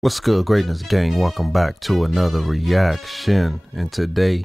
What's good, greatness gang? Welcome back to another reaction. And today,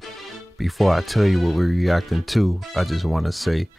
before I tell you what we're reacting to, I just want to say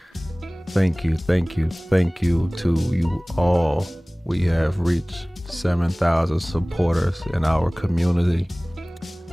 thank you, thank you, thank you to you all. We have reached 7,000 supporters in our community.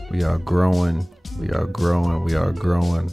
We are growing, we are growing, we are growing.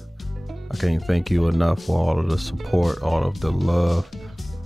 I can't thank you enough for all of the support, all of the love,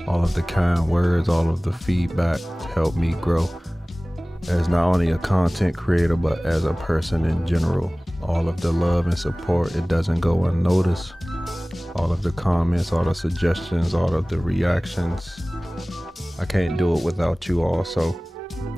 all of the kind words, all of the feedback to help me grow as not only a content creator but as a person in general. All of the love and support, it doesn't go unnoticed. All of the comments, all the suggestions, all of the reactions. I can't do it without you all. So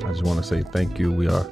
I just want to say thank you. We are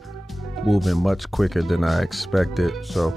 moving much quicker than I expected. So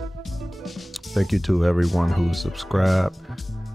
thank you to everyone who subscribed.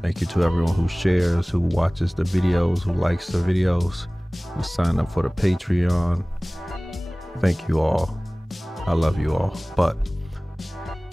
Thank you to everyone who shares, who watches the videos, who likes the videos, who signed up for the Patreon. Thank you all. I love you all. But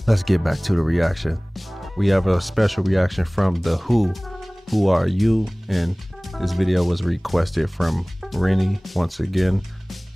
let's get back to the reaction. We have a special reaction from The Who. Who are you? And this video was requested from Rennie. Once again,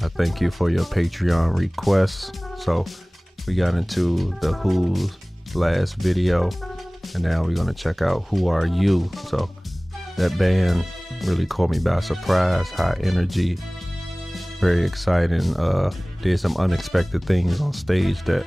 I thank you for your Patreon requests. So we got into The Who's last video. And now we're going to check out Who Are You? So that band really caught me by surprise. High energy, very exciting. Uh, did some unexpected things on stage that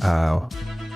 I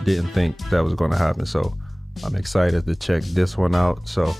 didn't think that was going to happen. So I'm excited to check this one out. So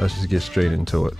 let's just get straight into it.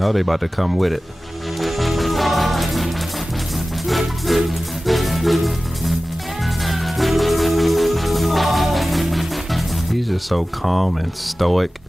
Know they about to come with it. He's just so calm and stoic.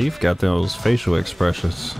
Keith got those facial expressions.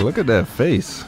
Look at that face.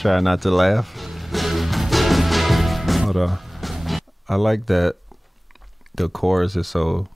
Tried not to laugh. Hold on. I like that the chorus is so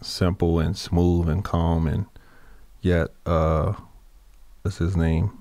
simple and smooth and calm and yet uh what's his name?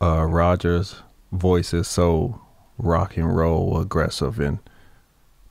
Uh Rogers voice is so rock and roll aggressive and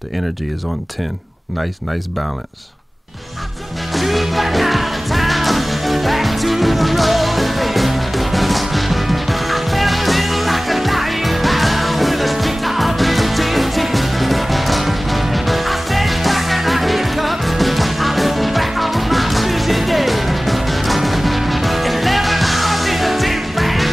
the energy is on 10. Nice nice balance.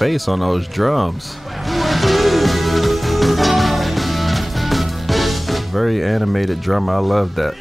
Face on those drums. Very animated drummer. I love that.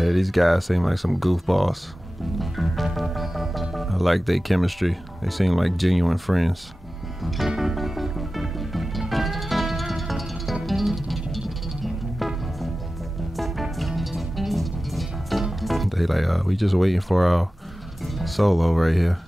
Yeah, these guys seem like some goofballs. I like their chemistry. They seem like genuine friends. They like, uh, we just waiting for our solo right here.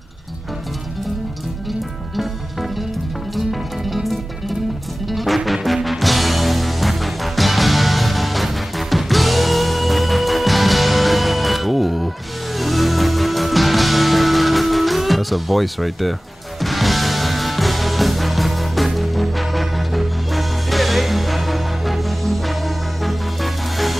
A voice right there.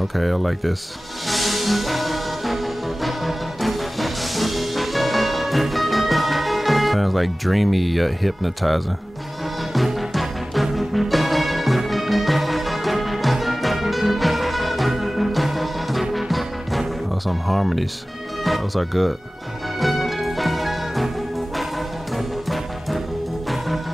Okay, I like this. Sounds like dreamy hypnotizing. Oh, some harmonies. Those are good.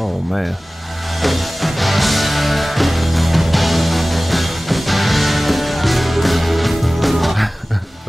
Oh man.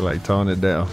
Like tone it down.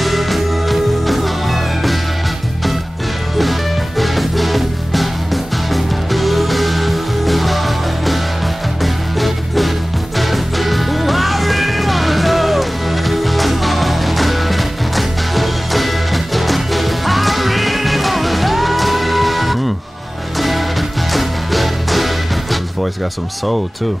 Voice got some soul too.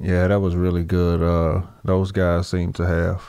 Yeah, that was really good. Uh, those guys seem to have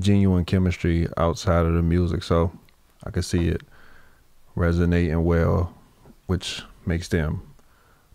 genuine chemistry outside of the music, so I could see it resonating well, which makes them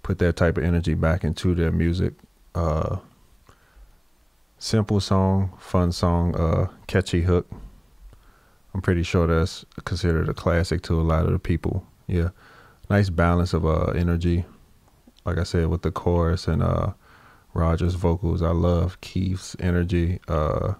put that type of energy back into their music. Uh, simple song, fun song, uh, catchy hook. I'm pretty sure that's considered a classic to a lot of the people. Yeah, nice balance of uh, energy. Like I said, with the chorus and uh, Roger's vocals. I love Keith's energy. Uh,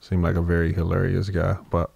seemed like a very hilarious guy. But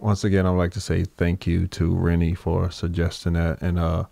once again, I'd like to say thank you to Rennie for suggesting that. And uh,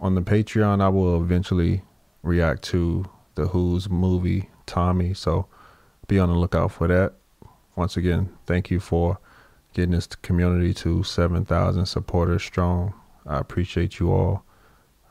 on the Patreon, I will eventually react to the Who's movie Tommy. So be on the lookout for that. Once again, thank you for getting this community to 7,000 supporters strong. I appreciate you all.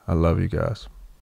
I love you guys.